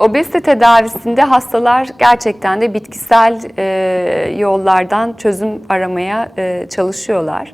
obezite tedavisinde hastalar gerçekten de bitkisel e, yollardan çözüm aramaya e, çalışıyorlar.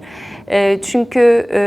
E, çünkü e,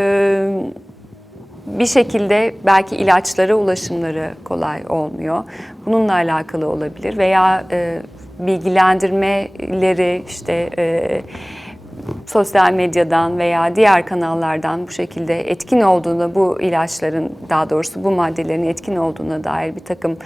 bir şekilde belki ilaçlara ulaşımları kolay olmuyor. Bununla alakalı olabilir veya e, bilgilendirmeleri işte e, sosyal medyadan veya diğer kanallardan bu şekilde etkin olduğunu, bu ilaçların daha doğrusu bu maddelerin etkin olduğuna dair bir takım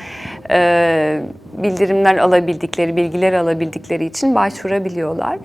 e, bildirimler alabildikleri, bilgiler alabildikleri için başvurabiliyorlar.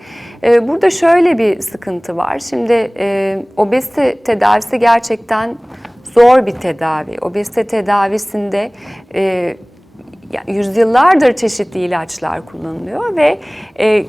E, burada şöyle bir sıkıntı var. Şimdi e, obezite tedavisi gerçekten zor bir tedavi. Obezite tedavisinde e, yüzyıllardır çeşitli ilaçlar kullanılıyor ve e,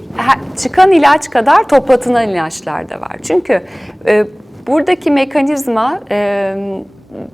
çıkan ilaç kadar toplatılan ilaçlar da var. Çünkü e, buradaki mekanizma e,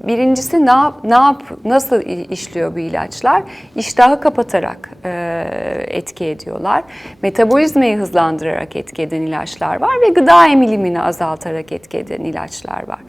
birincisi ne ne yap, nasıl işliyor bu ilaçlar? İştahı kapatarak e, etki ediyorlar. Metabolizmayı hızlandırarak etki eden ilaçlar var ve gıda emilimini azaltarak etki eden ilaçlar var.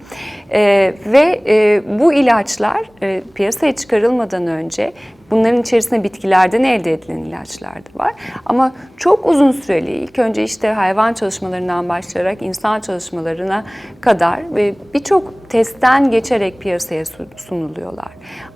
E, ve e, bu ilaçlar e, piyasaya çıkarılmadan önce Bunların içerisinde bitkilerden elde edilen ilaçlar da var. Ama çok uzun süreli ilk önce işte hayvan çalışmalarından başlayarak insan çalışmalarına kadar ve birçok testten geçerek piyasaya su- sunuluyorlar.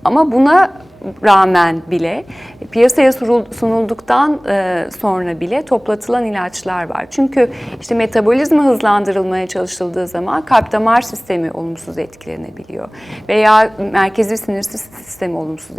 Ama buna rağmen bile piyasaya sunulduktan e, sonra bile toplatılan ilaçlar var. Çünkü işte metabolizma hızlandırılmaya çalışıldığı zaman kalp damar sistemi olumsuz etkilenebiliyor veya merkezi sinir sistemi olumsuz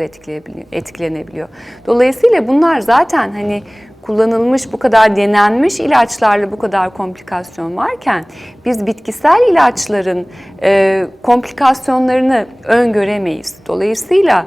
etkilenebiliyor. Dolayısıyla bunlar zaten hani kullanılmış bu kadar denenmiş ilaçlarla bu kadar komplikasyon varken biz bitkisel ilaçların e, komplikasyonlarını öngöremeyiz. Dolayısıyla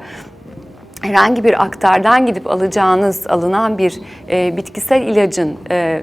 herhangi bir aktardan gidip alacağınız alınan bir e, bitkisel ilacın e,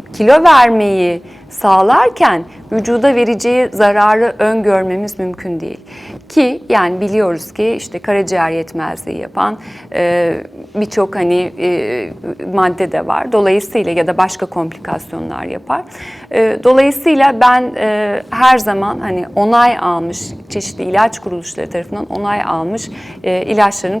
kilo vermeyi sağlarken vücuda vereceği zararı öngörmemiz mümkün değil. Ki yani biliyoruz ki işte karaciğer yetmezliği yapan e, birçok hani e, madde de var. Dolayısıyla ya da başka komplikasyonlar yapar. E, dolayısıyla ben e, her zaman hani onay almış çeşitli ilaç kuruluşları tarafından onay almış e, ilaçların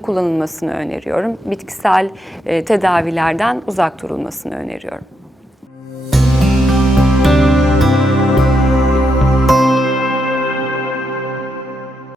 kullanılmasını öneriyorum. Bitkisel e, tedavilerden uzak durulmasını öneriyorum.